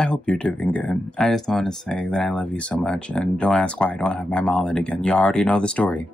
I hope you're doing good. I just want to say that I love you so much and don't ask why I don't have my mullet again. You already know the story.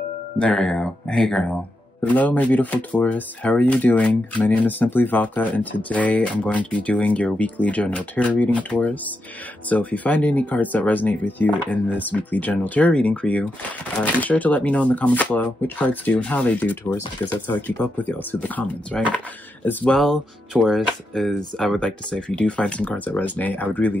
There we go. Hey girl. Hello, my beautiful Taurus. How are you doing? My name is Simply Velca, and today I'm going to be doing your weekly general tarot reading, Taurus. So if you find any cards that resonate with you in this weekly general tarot reading for you, uh, be sure to let me know in the comments below which cards do and how they do, Taurus, because that's how I keep up with y'all through the comments, right? As well, Taurus, is I would like to say if you do find some cards that resonate, I would really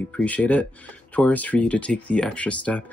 appreciate it. Taurus, for you to take the extra step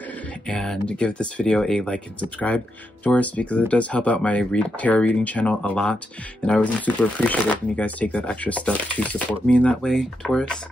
and give this video a like and subscribe, Taurus, because it does help out my read tarot reading channel a lot, and I wasn't super appreciative when you guys take that extra step to support me in that way, Taurus.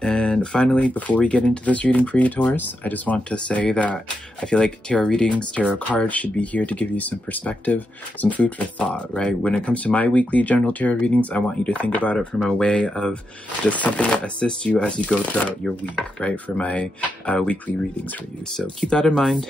And finally, before we get into this reading for you, Taurus, I just want to say that I feel like tarot readings, tarot cards should be here to give you some perspective, some food for thought, right? When it comes to my weekly general tarot readings, I want you to think about it from a way of just something that assists you as you go throughout your week, right? For my uh, weekly readings for you. So keep that in mind,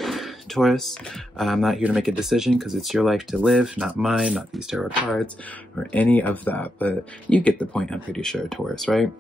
Taurus. I'm not here to make a decision because it's your life to live, not mine, not these tarot cards or any of that, but you get the point, I'm pretty sure, Taurus, right?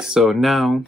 So now,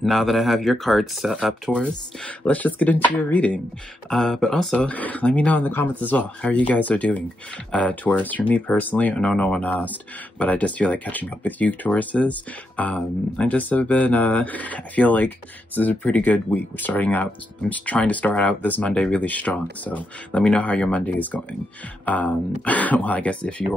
now that I have your cards set up, Taurus, let's just get into your reading. Uh, but also, let me know in the comments as well how you guys are doing. Uh, Taurus, for me personally, I know no one asked, but I just feel like catching up with you, Tauruses. Um, I just have been, uh, I feel like this is a pretty good week. We're starting out, I'm trying to start out this Monday really strong. So let me know how your Monday is going. Um, well, I guess if you're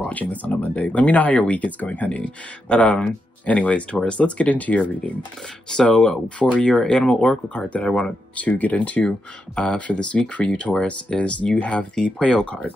watching this on a Monday, let me know how your week is going, honey. But, um, Anyways, Taurus, let's get into your reading. So for your animal oracle card that I wanted to get into uh, for this week for you, Taurus, is you have the Pueo card.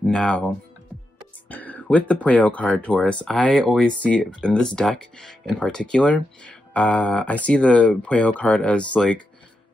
Now, with the Pueo card, Taurus, I always see in this deck in particular, uh, I see the Pueo card as like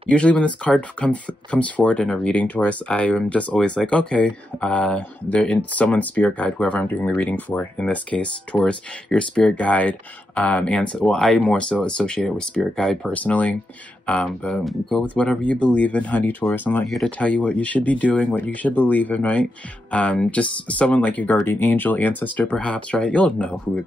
usually when this card comes comes forward in a reading Taurus, I am just always like, okay, uh, they're in someone's spirit guide, whoever I'm doing the reading for, in this case, Taurus, your spirit guide, um, and well, I more so associate it with spirit guide personally, um, but go with whatever you believe in, honey Taurus. I'm not here to tell you what you should be doing, what you should believe in, right? Um, just someone like your guardian angel, ancestor, perhaps, right? You'll know who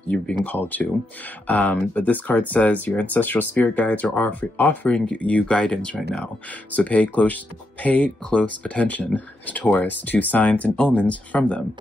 you're being called to. Um, but this card says your ancestral spirit guides are offer offering you guidance right now. So pay close, pay close attention, Taurus, to signs and omens from them.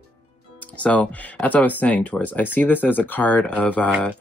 So, as I was saying, Taurus, I see this as a card of, uh,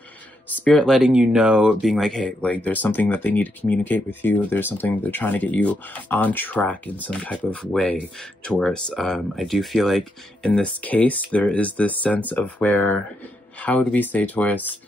spirit letting you know, being like, hey, like there's something that they need to communicate with you. There's something they're trying to get you on track in some type of way, Taurus. Um, I do feel like in this case, there is this sense of where, how do we say, Taurus?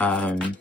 Um,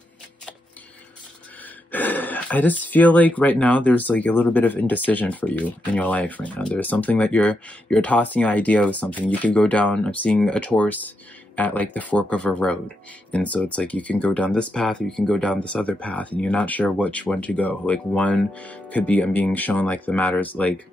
I just feel like right now there's like a little bit of indecision for you in your life right now. There's something that you're you're tossing an idea of something. You could go down. I'm seeing a Taurus at like the fork of a road. And so it's like you can go down this path or you can go down this other path and you're not sure which one to go. Like one could be I'm being shown like the matters like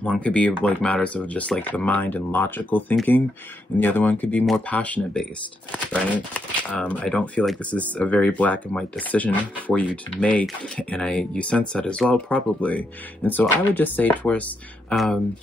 one could be like matters of just like the mind and logical thinking, and the other one could be more passionate based, right? Um, I don't feel like this is a very black and white decision for you to make, and I you sense that as well, probably. And so I would just say, Taurus, um,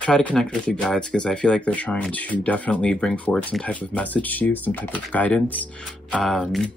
try to connect with your guides because I feel like they're trying to definitely bring forward some type of message to you, some type of guidance. Um,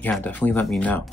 yeah, definitely let me know.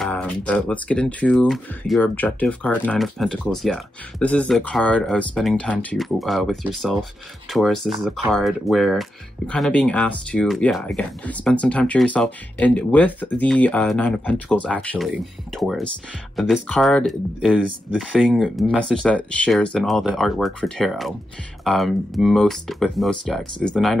Um, but let's get into your objective card, Nine of Pentacles. Yeah, this is a card of spending time to uh, with yourself, Taurus. This is a card where you're kind of being asked to, yeah, again, spend some time to yourself. And with the uh, Nine of Pentacles, actually, Taurus, this card is the thing, message that shares in all the artwork for tarot. Um, most with most decks is the Nine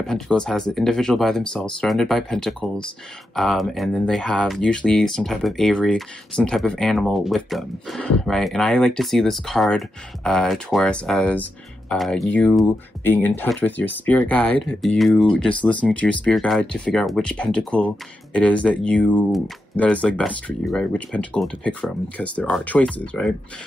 of Pentacles has an individual by themselves, surrounded by pentacles, um, and then they have usually some type of avery some type of animal with them, right? And I like to see this card, uh, Taurus, as uh, you being in touch with your spirit guide, you just listening to your spirit guide to figure out which pentacle it is that you that is like best for you, right? Which pentacle to pick from because there are choices, right?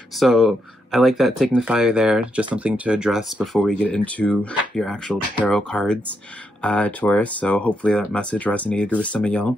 So I like that signifier there, just something to address before we get into your actual tarot cards, uh, Taurus. So hopefully that message resonated with some of y'all.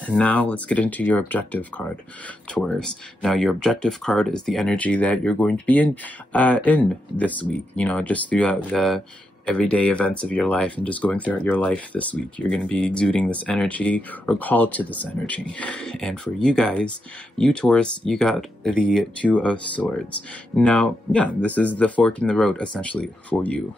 And now let's get into your objective card, Taurus. Now your objective card is the energy that you're going to be in uh, in this week. You know, just throughout the everyday events of your life and just going throughout your life this week. You're going to be exuding this energy or called to this energy. And for you guys, you Taurus, you got the Two of Swords. Now, yeah, this is the fork in the road essentially for you,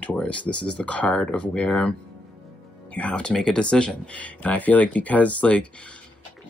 Taurus. This is the card of where you have to make a decision. And I feel like because like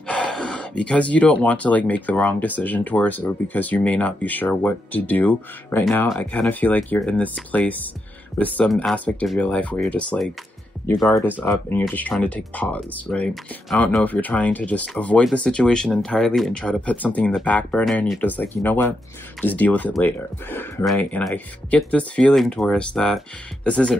because you don't want to like make the wrong decision Taurus or because you may not be sure what to do right now, I kind of feel like you're in this place with some aspect of your life where you're just like your guard is up and you're just trying to take pause, right? I don't know if you're trying to just avoid the situation entirely and try to put something in the back burner and you're just like, you know what? Just deal with it later, right? And I get this feeling, Taurus, that this isn't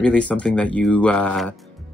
really something that you, uh,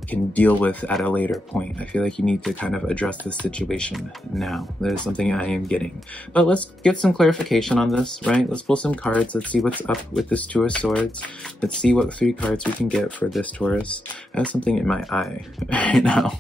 can deal with at a later point. I feel like you need to kind of address this situation now. That is something I am getting. But let's get some clarification on this, right? Let's pull some cards. Let's see what's up with this Two of Swords. Let's see what three cards we can get for this Taurus. I have something in my eye right now.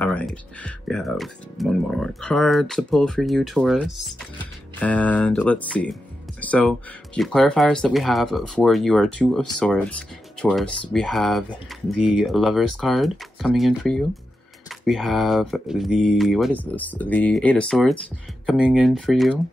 All right, we have one more card to pull for you, Taurus. And let's see. So, your clarifiers that we have for you are Two of Swords, Taurus, we have the Lover's card coming in for you. We have the, what is this? The Eight of Swords coming in for you.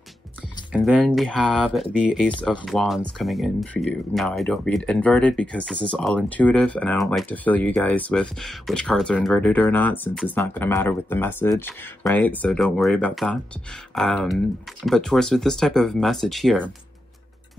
And then we have the Ace of Wands coming in for you. Now, I don't read inverted because this is all intuitive and I don't like to fill you guys with which cards are inverted or not since it's not going to matter with the message, right? So don't worry about that. Um, but Taurus, with this type of message here,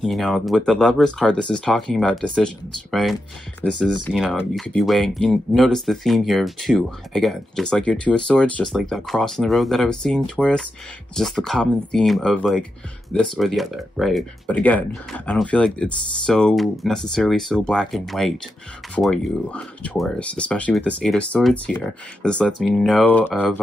you know, with the lovers card, this is talking about decisions, right? This is, you know, you could be weighing, you notice the theme here too. Again, just like your two of swords, just like that cross in the road that I was seeing, Taurus, just the common theme of like this or the other, right? But again, I don't feel like it's so necessarily so black and white for you, Taurus, especially with this eight of swords here. This lets me know of,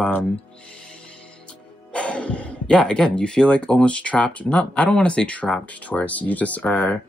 um, yeah, again, you feel like almost trapped. Not, I don't want to say trapped, Taurus. You just are,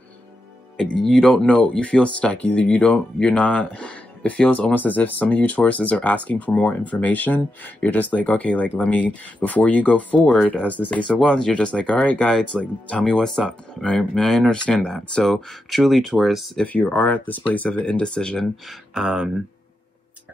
you don't know, you feel stuck. Either you don't, you're not, it feels almost as if some of you Tauruses are asking for more information. You're just like, okay, like, let me, before you go forward as this Ace of Wands, you're just like, all right, guys, like, tell me what's up, right? I understand that. So truly, Taurus, if you are at this place of indecision, um,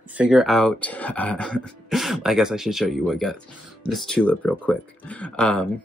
figure out, uh, I guess I should show you what gets this tulip real quick. Um,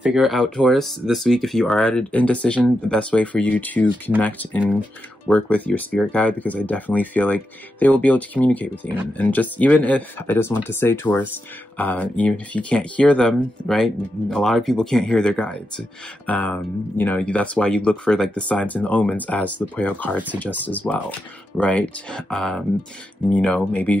figure out Taurus this week if you are at an indecision, the best way for you to connect and work with your spirit guide because I definitely feel like they will be able to communicate with you. And just even if I just want to say, Taurus, uh, even if you can't hear them, right? A lot of people can't hear their guides. Um, you know, that's why you look for like the signs and the omens as the Pueo card suggests as well, right? Um, you know, maybe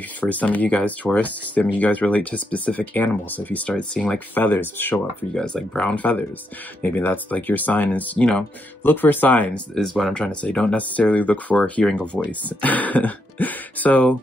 for some of you guys, Taurus, some of you guys relate to specific animals. So if you start seeing like feathers show up for you guys, like brown feathers, maybe that's like your sign is, you know, look for signs is what I'm trying to say. Don't necessarily look for hearing a voice. so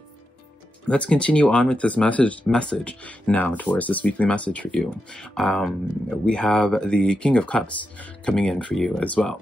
let's continue on with this message message now towards this weekly message for you. Um, we have the King of Cups coming in for you as well.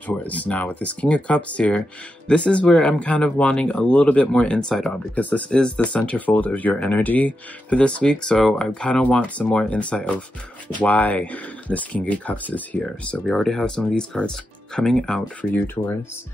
Taurus. Now with this King of Cups here, this is where I'm kind of wanting a little bit more insight on because this is the centerfold of your energy for this week. So I kind of want some more insight of why this King of Cups is here. So we already have some of these cards coming out for you, Taurus.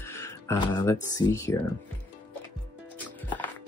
Uh, let's see here.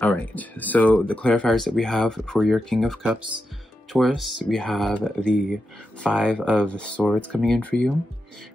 All right, so the clarifiers that we have for your King of Cups, Taurus, we have the Five of Swords coming in for you.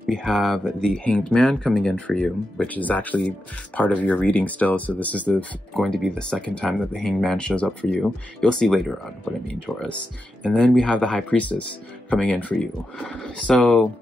We have the Hanged Man coming in for you, which is actually part of your reading still, so this is the, going to be the second time that the Hanged Man shows up for you. You'll see later on what I mean, Taurus. And then we have the High Priestess coming in for you. So,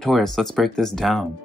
Taurus, let's break this down.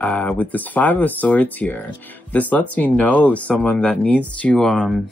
Uh, with this Five of Swords here, this lets me know someone that needs to, um,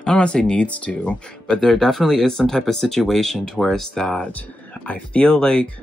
I don't want to say needs to, but there definitely is some type of situation, Taurus, that I feel like,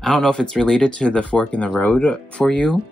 I don't know if it's related to the fork in the road for you,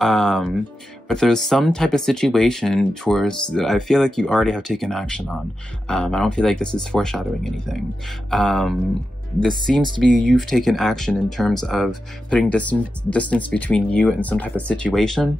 um, but there's some type of situation towards that I feel like you already have taken action on. Um, I don't feel like this is foreshadowing anything. Um, this seems to be you've taken action in terms of putting distance distance between you and some type of situation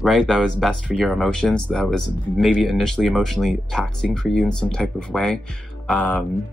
right? That was best for your emotions. That was maybe initially emotionally taxing for you in some type of way. Um,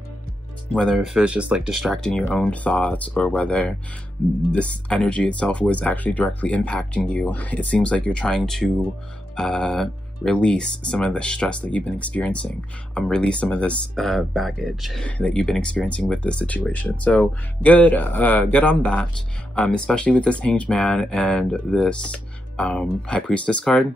whether if it's just like distracting your own thoughts or whether this energy itself was actually directly impacting you, it seems like you're trying to uh, release some of the stress that you've been experiencing, um, release some of this uh, baggage that you've been experiencing with this situation. So good, uh, good on that, um, especially with this Hanged Man and this um, High Priestess card.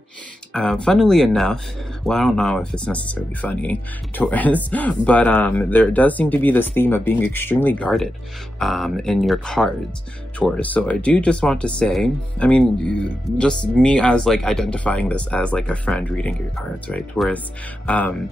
Uh, funnily enough, well, I don't know if it's necessarily funny, Taurus, but um, there does seem to be this theme of being extremely guarded um, in your cards, Taurus. So I do just want to say, I mean, just me as like identifying this as like a friend reading your cards, right, Taurus? Um,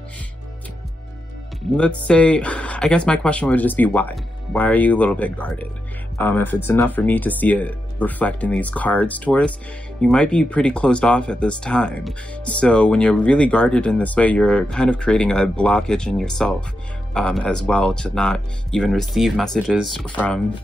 let's say, I guess my question would just be why? Why are you a little bit guarded? Um, if it's enough for me to see it reflect in these cards, Taurus, you might be pretty closed off at this time. So when you're really guarded in this way, you're kind of creating a blockage in yourself um, as well to not even receive messages from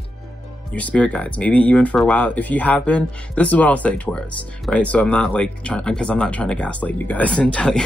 your spirit guides. Maybe even for a while if you have been this is what i'll say taurus right? So i'm not like trying because i'm not trying to gaslight you guys and tell you.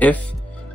If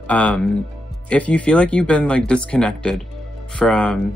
um if you feel like you've been like disconnected from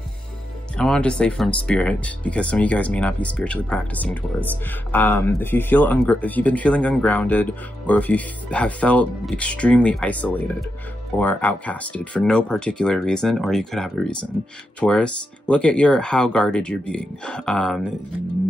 I wanted to say from spirit because some of you guys may not be spiritually practicing Taurus. Um, if you feel if you've been feeling ungrounded, or if you have felt extremely isolated or outcasted for no particular reason, or you could have a reason, Taurus, look at your how guarded you're being. Um,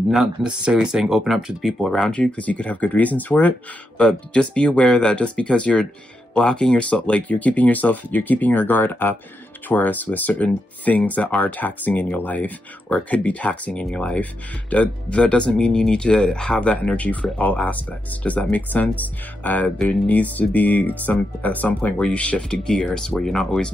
not necessarily saying open up to the people around you because you could have good reasons for it, but just be aware that just because you're blocking yourself, like you're keeping yourself, you're keeping your guard up Taurus with certain things that are taxing in your life or could be taxing in your life, that, that doesn't mean you need to have that energy for all aspects. Does that make sense? Uh, there needs to be some at some point where you shift gears where you're not always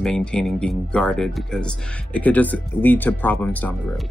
maintaining being guarded because it could just lead to problems down the road.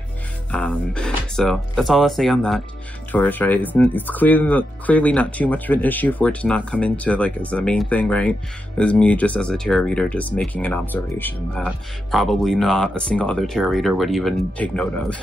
Um, so that's all I'll say on that, Taurus, right? It's, it's clearly, clearly not too much of an issue for it to not come into like as the main thing, right? It was me just as a tarot reader just making an observation that probably not a single other tarot reader would even take note of.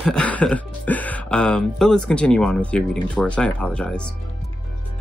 um, but let's continue on with your reading, Taurus. I apologize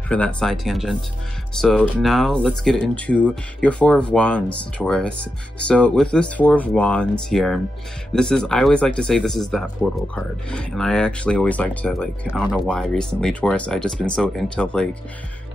for that side tangent. So now let's get into your Four of Wands, Taurus. So with this Four of Wands here, this is, I always like to say this is that portal card. And I actually always like to like, I don't know why recently, Taurus, I just been so into like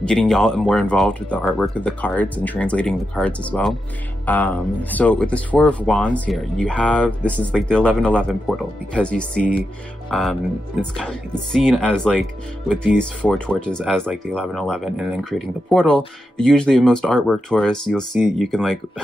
getting y'all more involved with the artwork of the cards and translating the cards as well. Um, so with this Four of Wands here, you have, this is like the 1111 portal because you see, um, it's, seen as like with these four torches as like the 1111 and then creating the portal. Usually in most artwork Taurus, you'll see you can like,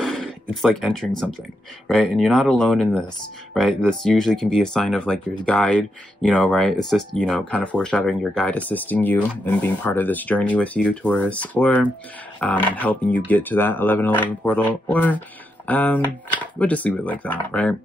it's like entering something, right? And you're not alone in this, right? This usually can be a sign of like your guide, you know, right? Assist, you know, kind of foreshadowing your guide assisting you and being part of this journey with you, Taurus, or um, helping you get to that 1111 portal, or um, we'll just leave it like that, right?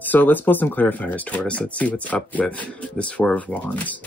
So let's pull some clarifiers, Taurus. Let's see what's up with this Four of Wands.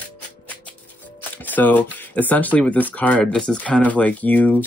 So essentially with this card, this is kind of like you,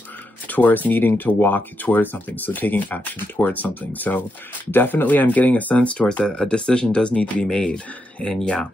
Taurus, needing to walk towards something. So taking action towards something. So definitely I'm getting a sense towards that a decision does need to be made. And yeah,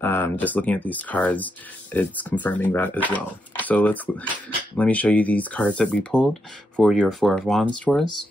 um, just looking at these cards, it's confirming that as well. So let's, let me show you these cards that we pulled for your Four of Wands, Taurus.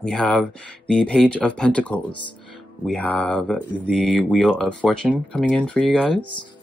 We have the Page of Pentacles. We have the Wheel of Fortune coming in for you guys.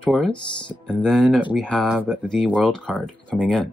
Taurus, and then we have the World card coming in.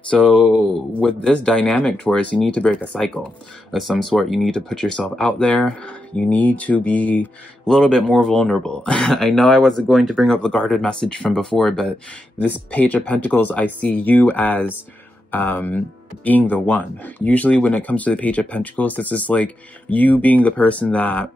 So with this dynamic Taurus, you need to break a cycle of some sort. You need to put yourself out there. You need to be a little bit more vulnerable. I know I wasn't going to bring up the guarded message from before, but this Page of Pentacles, I see you as um, being the one. Usually when it comes to the Page of Pentacles, this is like you being the person that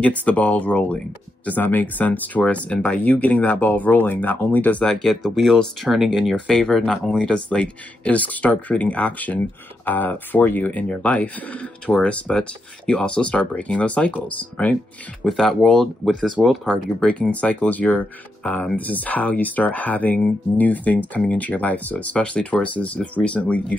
gets the ball rolling. Does that make sense, Taurus? And by you getting that ball rolling, not only does that get the wheels turning in your favor, not only does like it start creating action uh, for you in your life, Taurus, but you also start breaking those cycles, right? With that world, with this world card, you're breaking cycles. You're um, this is how you start having new things coming into your life. So especially Taurus, if recently you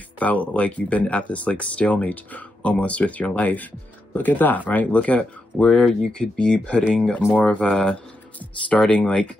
felt like you've been at this like stalemate almost with your life look at that, right? Look at where you could be putting more of a starting like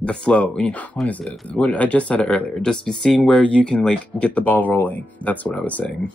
the flow. You know, what is it? What I just said it earlier. Just seeing where you can like get the ball rolling. That's what I was saying.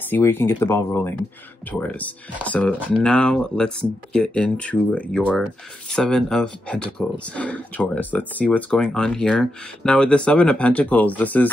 See where you can get the ball rolling, Taurus. So now let's get into your Seven of Pentacles, Taurus. Let's see what's going on here. Now with the Seven of Pentacles, this is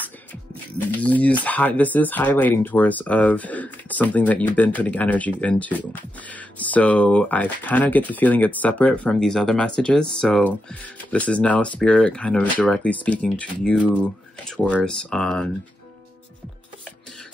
this is highlighting Taurus of something that you've been putting energy into. So I kind of get the feeling it's separate from these other messages. So this is now spirit kind of directly speaking to you, Taurus, on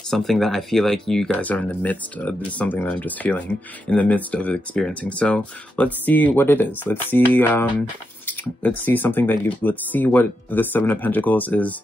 something that I feel like you guys are in the midst of. This is something that I'm just feeling in the midst of experiencing. So let's see what it is. Let's see, um, let's see something that you, let's see what the Seven of Pentacles is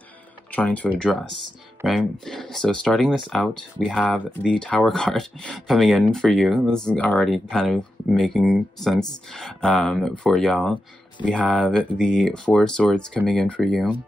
trying to address, right? So starting this out, we have the Tower card coming in for you. This is already kind of making sense um, for y'all. We have the Four Swords coming in for you.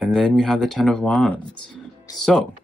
And then we have the Ten of Wands. So,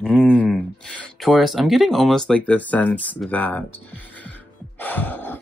Mm. Taurus, I'm getting almost like this sense that.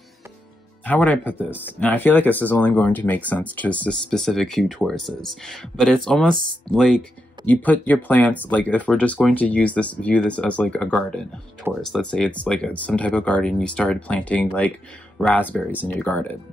How would I put this? And I feel like this is only going to make sense to specific few Tauruses. But it's almost like you put your plants, like if we're just going to use this, view this as like a garden, Taurus. Let's say it's like a, some type of garden. You started planting like raspberries in your garden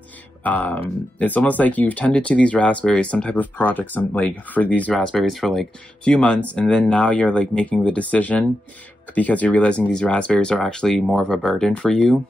um, it's almost like you've tended to these raspberries, some type of project, some like for these raspberries for like a few months, and then now you're like making the decision because you're realizing these raspberries are actually more of a burden for you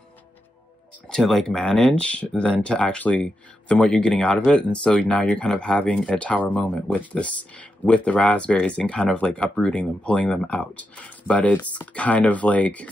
to like manage than to actually than what you're getting out of it. And so now you're kind of having a tower moment with this with the raspberries and kind of like uprooting them pulling them out. But it's kind of like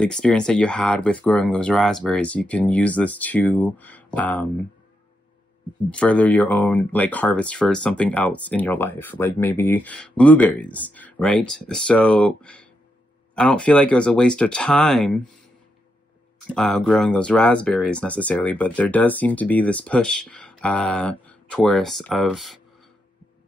the experience that you had with growing those raspberries, you can use this to um, further your own like harvest for something else in your life, like maybe blueberries, right? So I don't feel like it was a waste of time uh, growing those raspberries necessarily, but there does seem to be this push uh, towards of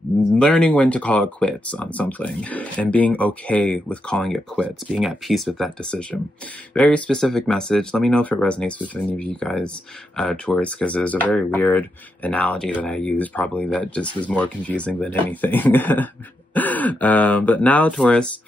learning when to call it quits on something and being okay with calling it quits, being at peace with that decision. Very specific message. Let me know if it resonates with any of you guys, uh, Taurus, because there's a very weird analogy that I used, probably that just was more confusing than anything. um, but now, Taurus,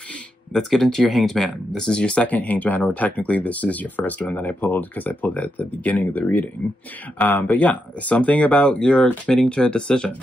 let's get into your hanged man. This is your second hanged man, or technically this is your first one that I pulled because I pulled it at the beginning of the reading. Um, but yeah, something about your committing to a decision.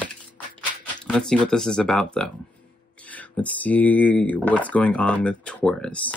Let's see what this is about though. Let's see what's going on with Taurus.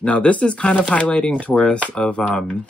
Now this is kind of highlighting Taurus of um,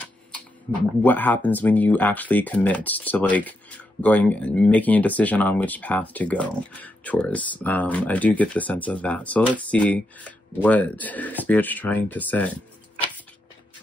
what happens when you actually commit to like going, and making a decision on which path to go, Taurus. Um, I do get the sense of that. So let's see what Spirit's trying to say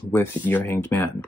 with your Hanged Man.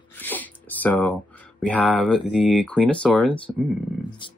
So we have the Queen of Swords. Mm.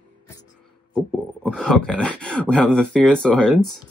Ooh, okay. We have the Three of Swords.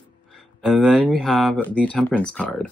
And then we have the Temperance card.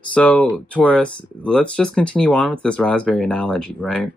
So, Taurus, let's just continue on with this raspberry analogy, right?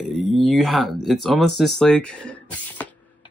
You have, it's almost just like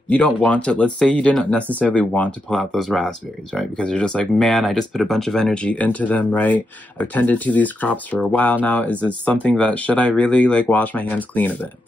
you don't want to, let's say you didn't necessarily want to pull out those raspberries, right? Because you're just like, man, I just put a bunch of energy into them, right? I've tended to these crops for a while now. Is it something that, should I really like wash my hands clean of it?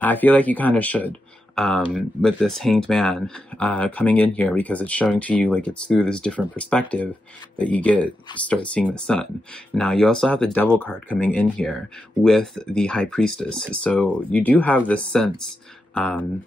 I feel like you kind of should um, with this hanged man uh, coming in here because it's showing to you like it's through this different perspective that you get start seeing the sun. Now you also have the devil card coming in here with the high priestess. So you do have this sense, um,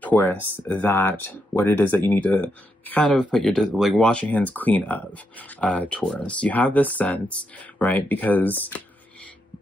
Taurus, that what it is that you need to kind of put your like wash your hands clean of, uh, Taurus. You have this sense, right? Because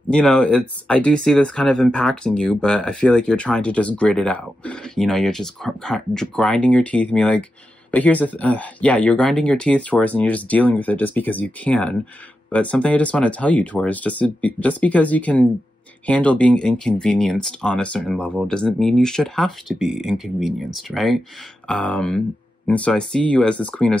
you know, it's, I do see this kind of impacting you, but I feel like you're trying to just grit it out. You know, you're just grinding your teeth and be like, but here's the, th- uh, yeah, you're grinding your teeth Taurus and you're just dealing with it just because you can. But something I just want to tell you Taurus, just, to be, just because you can handle being inconvenienced on a certain level doesn't mean you should have to be inconvenienced, right? Um, and so I see you as this Queen of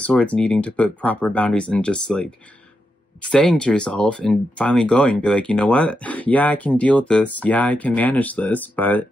Swords needing to put proper boundaries and just like, saying to yourself and finally going, be like, you know what? Yeah, I can deal with this. Yeah, I can manage this, but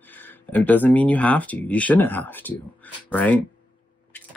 it doesn't mean you have to. You shouldn't have to, right?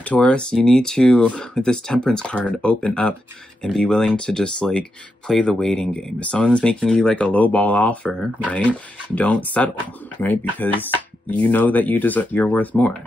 Taurus, you need to, with this temperance card, open up and be willing to just like play the waiting game. If someone's making you like a low ball offer, right? Don't settle, right? Because you know that you deserve, you're worth more.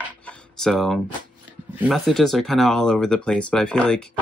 So messages are kind of all over the place, but I feel like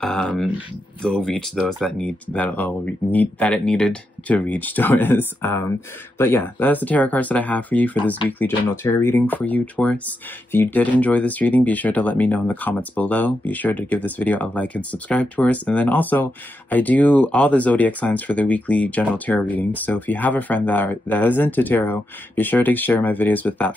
um, they'll reach those that need that will need that it needed to reach Taurus. Um, but yeah, that's the tarot cards that I have for you for this weekly general tarot reading for you, Taurus. If you did enjoy this reading, be sure to let me know in the comments below. Be sure to give this video a like and subscribe, Taurus. And then also, I do all the zodiac signs for the weekly general tarot reading. So if you have a friend that, that is into tarot, be sure to share my videos with that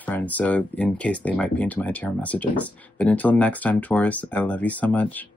friend. So in case they might be into my tarot messages. But until next time, Taurus, I love you so much.